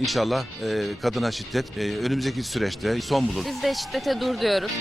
İnşallah e, kadına şiddet e, önümüzdeki süreçte son bulur. Biz de şiddete dur diyoruz.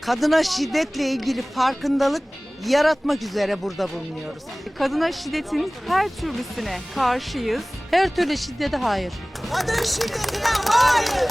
Kadına şiddetle ilgili farkındalık yaratmak üzere burada bulunuyoruz. Kadına şiddetin her türlüsüne karşıyız. Her türlü şiddete hayır. Kadın şiddetine hayır.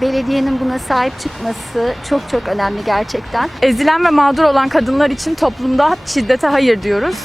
Belediyenin buna sahip çıkması çok çok önemli gerçekten. Ezilen ve mağdur olan kadınlar için toplumda şiddete hayır diyoruz.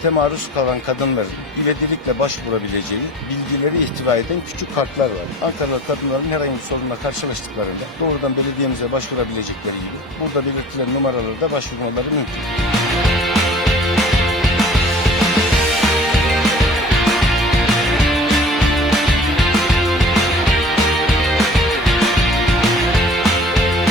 Şiddete maruz kalan kadınların ivedilikle başvurabileceği bilgileri ihtiva eden küçük kartlar var. Ankaralı kadınların herhangi bir sorunla karşılaştıklarında doğrudan belediyemize başvurabilecekleri gibi burada belirtilen numaralarda başvurmaları mümkün.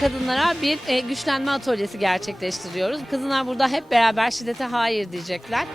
Kadınlara bir e, güçlenme atölyesi gerçekleştiriyoruz. Kadınlar burada hep beraber şiddete hayır diyecekler.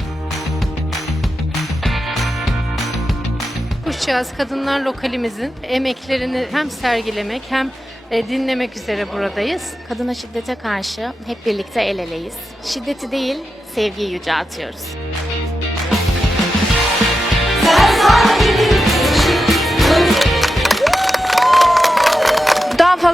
Kuşçağız Kadınlar Lokalimizin emeklerini hem sergilemek hem e, dinlemek üzere buradayız. Kadına şiddete karşı hep birlikte el eleyiz. Şiddeti değil, sevgiyi yüceltiyoruz.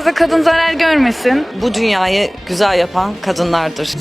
Fazla kadın zarar görmesin. bu dünyayı güzel yapan kadınlardır.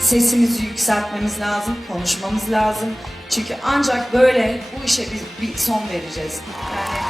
Sesimizi yükseltmemiz lazım, konuşmamız lazım. Çünkü ancak böyle bu işe biz bir son vereceğiz. Yani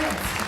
evet.